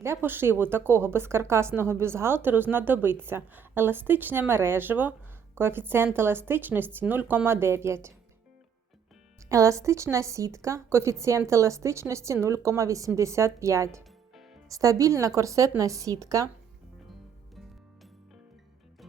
Для пошиву такого безкаркасного бюстгальтеру знадобиться еластичне мережево, коефіцієнт еластичності 0,9. Еластична сітка, коефіцієнт еластичності 0,85. Стабільна корсетна сітка.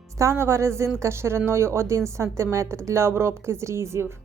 Станова резинка шириною 1 см для обробки зрізів.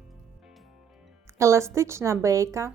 Еластична бейка.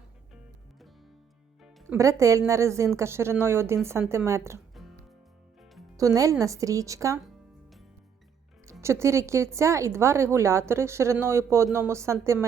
Бретельна резинка шириною 1 см. Тунельна стрічка. 4 кільця і 2 регулятори шириною по 1 см.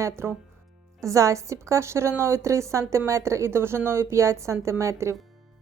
Застібка шириною 3 см і довжиною 5 см.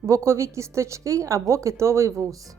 Бокові кісточки або китовий вус.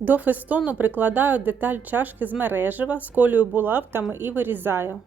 До фестону прикладаю деталь чашки з мережева, сколюю булавками і вирізаю.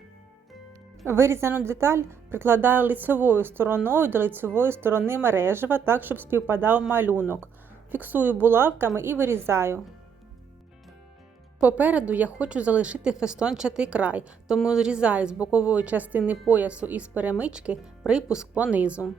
Вирізану деталь прикладаю лицевою стороною до лицевої сторони мережева так, щоб співпадав малюнок. Фіксую булавками і вирізаю. Попереду я хочу залишити фестончатий край, тому зрізаю з бокової частини поясу із перемички припуск по низу.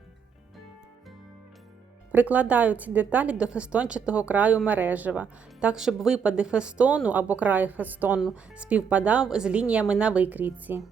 Прикладаю ці деталі до фестончатого краю мережева, так щоб випади фестону або край фестону співпадав з лініями на викрійці.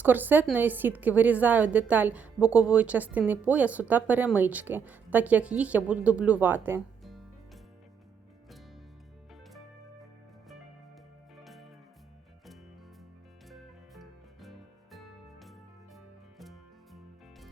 З корсетної сітки вирізаю деталь бокової частини поясу та перемички, так як їх я буду дублювати.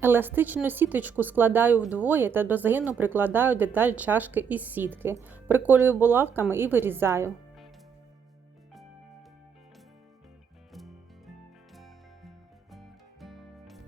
Еластичну сіточку складаю вдвоє та до згину прикладаю деталь чашки із сітки, приколюю булавками і вирізаю.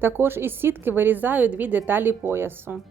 Також із сітки вирізаю дві деталі поясу.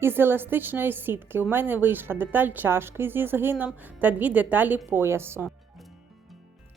Із еластичної сітки у мене вийшла деталь чашки зі згином та дві деталі поясу.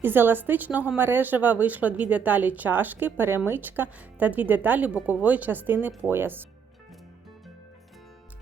Із еластичного мережева вийшло дві деталі чашки, перемичка та дві деталі бокової частини поясу.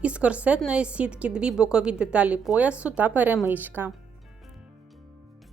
Із корсетної сітки дві бокові деталі поясу та перемичка.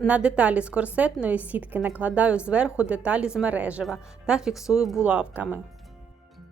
На деталі з корсетної сітки накладаю зверху деталі з мережева та фіксую булавками.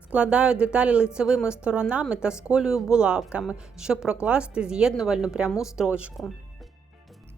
Складаю деталі лицевими сторонами та сколюю булавками, щоб прокласти з'єднувальну пряму строчку.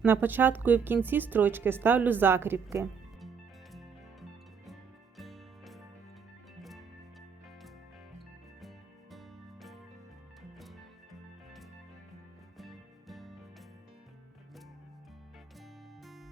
На початку і в кінці строчки ставлю закріпки.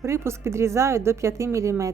Припуск підрізаю до 5 мм.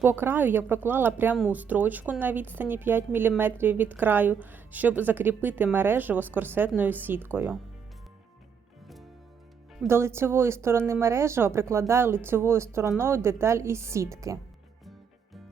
По краю я проклала пряму строчку на відстані 5 мм від краю, щоб закріпити мережево з корсетною сіткою. До лицевої сторони мережева прикладаю лицевою стороною деталь із сітки.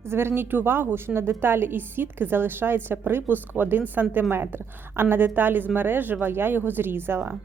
Зверніть увагу, що на деталі із сітки залишається припуск 1 см, а на деталі з мережева я його зрізала.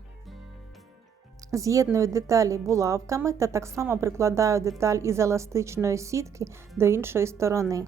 З'єдную деталі булавками та так само прикладаю деталь із еластичної сітки до іншої сторони.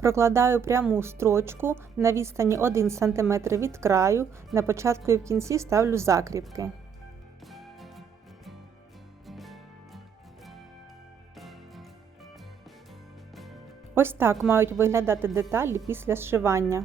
Прокладаю пряму строчку на відстані 1 см від краю, на початку і в кінці ставлю закріпки. Ось так мають виглядати деталі після зшивання.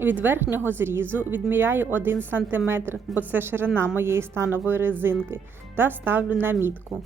Від верхнього зрізу відміряю 1 см, бо це ширина моєї станової резинки, та ставлю на мітку.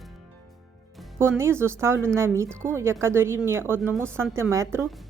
Понизу ставлю намітку, яка дорівнює 1 см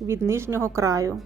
від нижнього краю.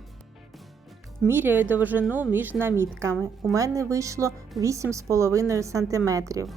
Міряю довжину між намітками. У мене вийшло 8,5 см.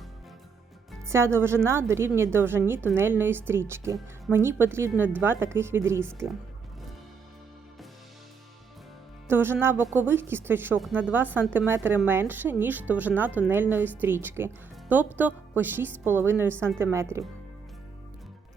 Ця довжина дорівнює довжині тунельної стрічки. Мені потрібно два таких відрізки. Довжина бокових кісточок на 2 см менше, ніж довжина тунельної стрічки, тобто по 6,5 см.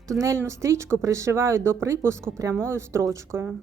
Тунельну стрічку пришиваю до припуску прямою строчкою.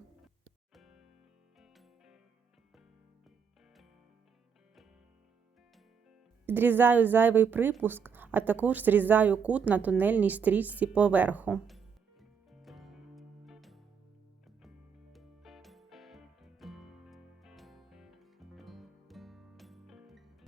Підрізаю зайвий припуск, а також зрізаю кут на тунельній стрічці поверху.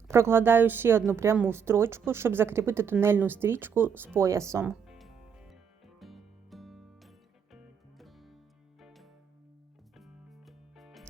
Прокладаю ще одну пряму строчку, щоб закріпити тунельну стрічку з поясом.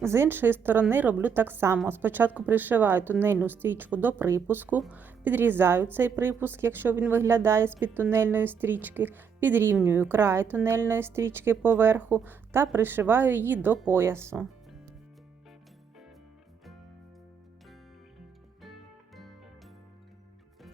З іншої сторони роблю так само. Спочатку пришиваю тунельну стрічку до припуску, підрізаю цей припуск, якщо він виглядає з-під тунельної стрічки, підрівнюю край тунельної стрічки поверху та пришиваю її до поясу.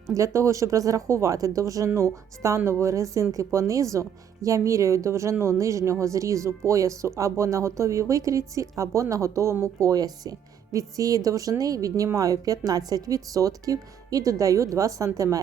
Для того, щоб розрахувати довжину станової резинки по низу, я міряю довжину нижнього зрізу поясу або на готовій викрійці, або на готовому поясі. Від цієї довжини віднімаю 15% і додаю 2 см.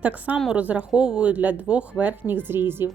Так само розраховую для двох верхніх зрізів.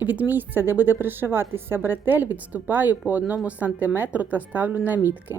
Від місця, де буде пришиватися бретель, відступаю по 1 см та ставлю намітки.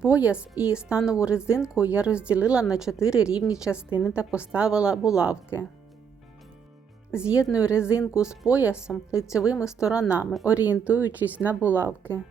Пояс і станову резинку я розділила на 4 рівні частини та поставила булавки. З'єдную резинку з поясом лицьовими сторонами, орієнтуючись на булавки.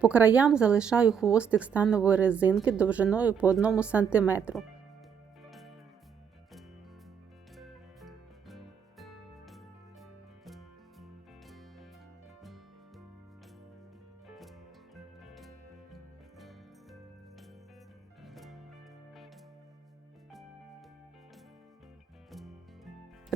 По краям залишаю хвостик станової резинки довжиною по 1 см.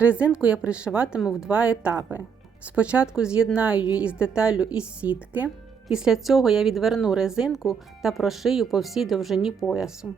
Резинку я пришиватиму в два етапи. Спочатку з'єднаю її із деталлю із сітки. Після цього я відверну резинку та прошию по всій довжині поясу.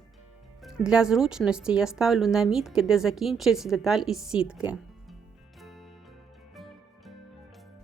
Для зручності я ставлю намітки, де закінчується деталь із сітки.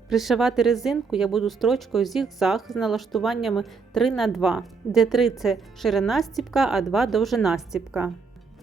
Пришивати резинку я буду строчкою зігзаг з налаштуваннями 3х2, де 3 це ширина стіпка, а 2 довжина стіпка.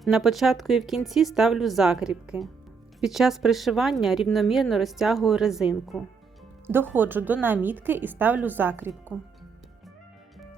На початку і в кінці ставлю закріпки. Під час пришивання рівномірно розтягую резинку. Доходжу до намітки і ставлю закріпку.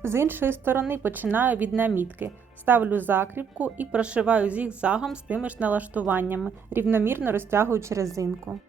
З іншої сторони починаю від намітки. Ставлю закріпку і прошиваю зігзагом з тими ж налаштуваннями, рівномірно розтягуючи резинку.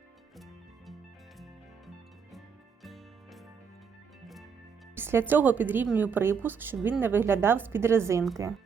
Після цього підрівнюю припуск, щоб він не виглядав з-під резинки.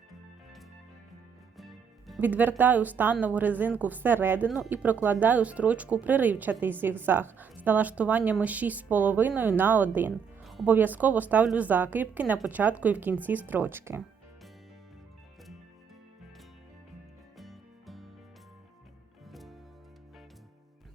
Відвертаю станову резинку всередину і прокладаю строчку приривчатий зігзаг з налаштуваннями 6,5 на 1. Обов'язково ставлю закріпки на початку і в кінці строчки.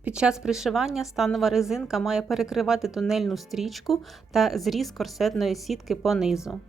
Під час пришивання станова резинка має перекривати тунельну стрічку та зріз корсетної сітки по низу.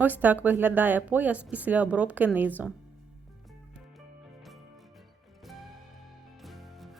Ось так виглядає пояс після обробки низу.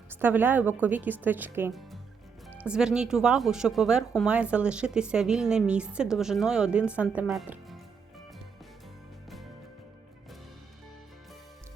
Вставляю бокові кісточки. Зверніть увагу, що поверху має залишитися вільне місце довжиною 1 см.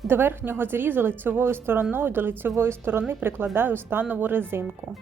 До верхнього зрізу лицьовою стороною до лицьової сторони прикладаю станову резинку.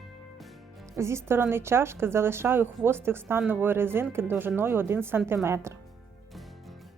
Зі сторони чашки залишаю хвостик станової резинки довжиною 1 см.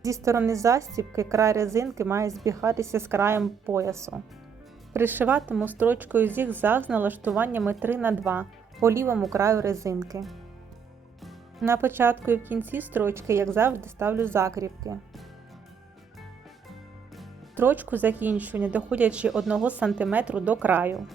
Зі сторони застібки край резинки має збігатися з краєм поясу. Пришиватиму строчкою зігзаг з налаштуваннями 3х2 по лівому краю резинки. На початку і в кінці строчки, як завжди, ставлю закріпки. Строчку закінчую, доходячи 1 см до краю.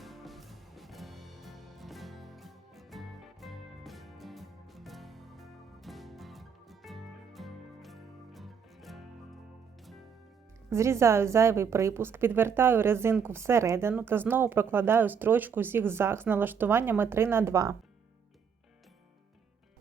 Зрізаю зайвий припуск, підвертаю резинку всередину та знову прокладаю строчку зігзаг з налаштуваннями 3х2.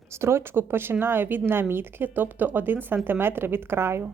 Строчку починаю від намітки, тобто 1 см від краю.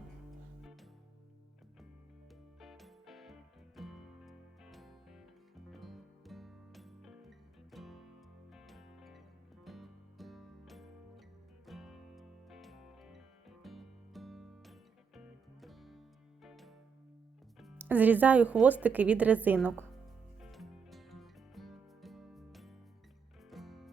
Зрізаю хвостики від резинок.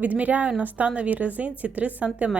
Відміряю на становій резинці 3 см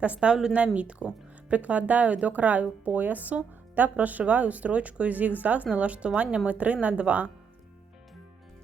та ставлю на мітку. Прикладаю до краю поясу та прошиваю строчкою зігзаг з налаштуваннями 3 на 2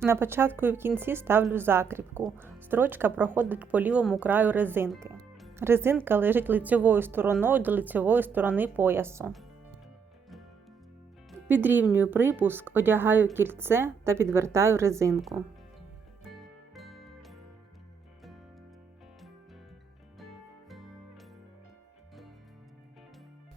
На початку і в кінці ставлю закріпку. Строчка проходить по лівому краю резинки. Резинка лежить лицьовою стороною до лицьової сторони поясу. Підрівнюю припуск, одягаю кільце та підвертаю резинку.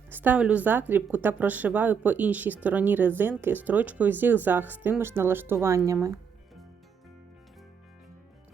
Ставлю закріпку та прошиваю по іншій стороні резинки строчкою зігзаг з тими ж налаштуваннями.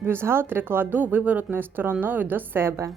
Бюстгальтер кладу виворотною стороною до себе.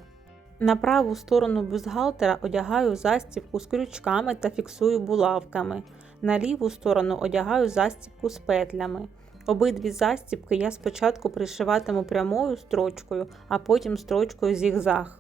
На праву сторону бюстгальтера одягаю застібку з крючками та фіксую булавками. На ліву сторону одягаю застібку з петлями. Обидві застібки я спочатку пришиватиму прямою строчкою, а потім строчкою зігзаг.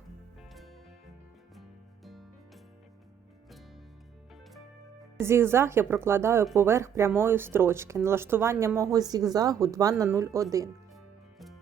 Зігзаг я прокладаю поверх прямої строчки. Налаштування мого зігзагу 2 на 0,1.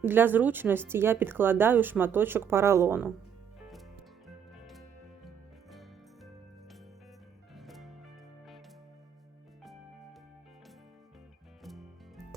Для зручності я підкладаю шматочок паралону.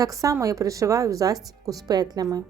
Так само я пришиваю застібку з петлями.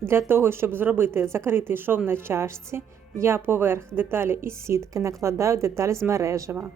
Для того, щоб зробити закритий шов на чашці, я поверх деталі із сітки накладаю деталь з мережева.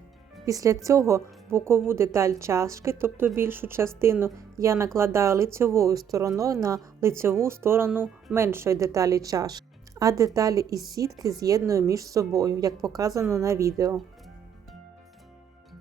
Після цього бокову деталь чашки, тобто більшу частину, я накладаю лицьовою стороною на лицьову сторону меншої деталі чашки, а деталі із сітки з'єдную між собою, як показано на відео.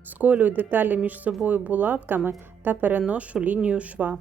Сколюю деталі між собою булавками та переношу лінію шва.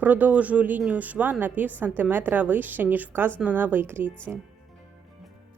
Продовжую лінію шва на пів сантиметра вище, ніж вказано на викрійці.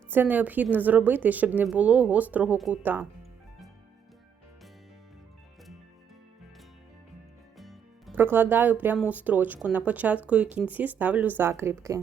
Це необхідно зробити, щоб не було гострого кута. Прокладаю пряму строчку, на початку і кінці ставлю закріпки.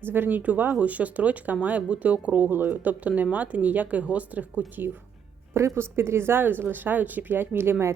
Зверніть увагу, що строчка має бути округлою, тобто не мати ніяких гострих кутів. Припуск підрізаю, залишаючи 5 мм.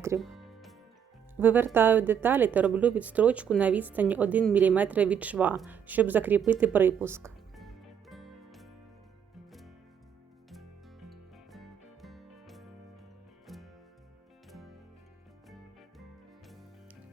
Вивертаю деталі та роблю відстрочку на відстані 1 мм від шва, щоб закріпити припуск.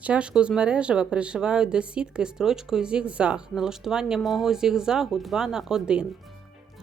Чашку з мережева пришиваю до сітки строчкою зігзаг. Налаштування мого зігзагу 2 на 1.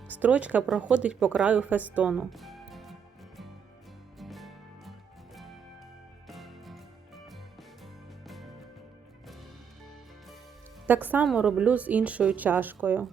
Строчка проходить по краю фестону. Так само роблю з іншою чашкою.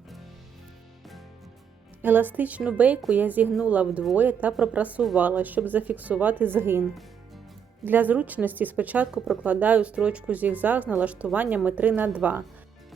Еластичну бейку я зігнула вдвоє та пропрасувала, щоб зафіксувати згин. Для зручності спочатку прокладаю строчку зігзаг з налаштуваннями 3 на 2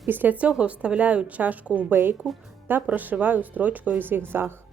Після цього вставляю чашку в бейку та прошиваю строчкою зігзаг.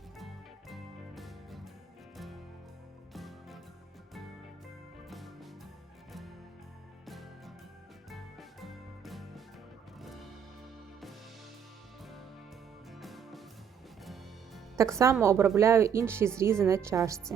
Так само обробляю інші зрізи на чашці.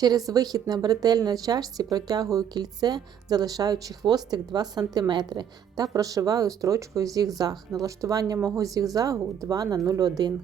Через вихід на бретельній чашці протягую кільце, залишаючи хвостик 2 см та прошиваю строчкою зігзаг. Налаштування мого зігзагу 2 на 0,1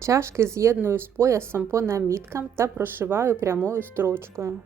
Чашки з'єдную з поясом по наміткам та прошиваю прямою строчкою.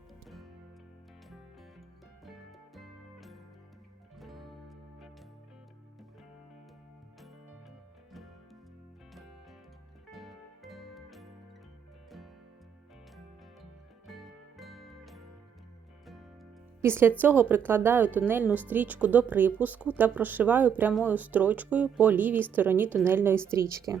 Після цього прикладаю тунельну стрічку до припуску та прошиваю прямою строчкою по лівій стороні тунельної стрічки.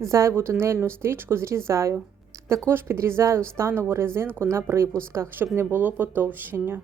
Зайву тунельну стрічку зрізаю. Також підрізаю станову резинку на припусках, щоб не було потовщення.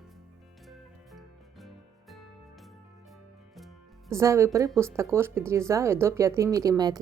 Зайвий припуск також підрізаю до 5 мм.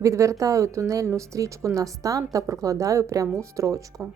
Відвертаю тунельну стрічку на стан та прокладаю пряму строчку.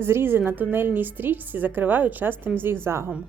Зрізи на тунельній стрічці закриваю частим зігзагом.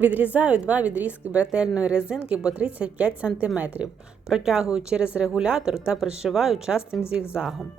Відрізаю два відрізки бретельної резинки по 35 см, протягую через регулятор та пришиваю частим зігзагом.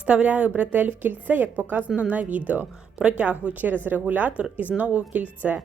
Вставляю бретель в кільце, як показано на відео. Протягую через регулятор і знову в кільце.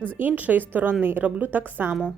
З іншої сторони роблю так само.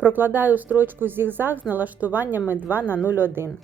Прокладаю строчку зігзаг з налаштуваннями 2 на 0,1.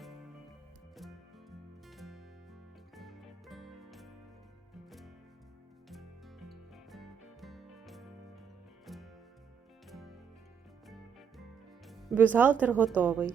Бюзгалтер готовий.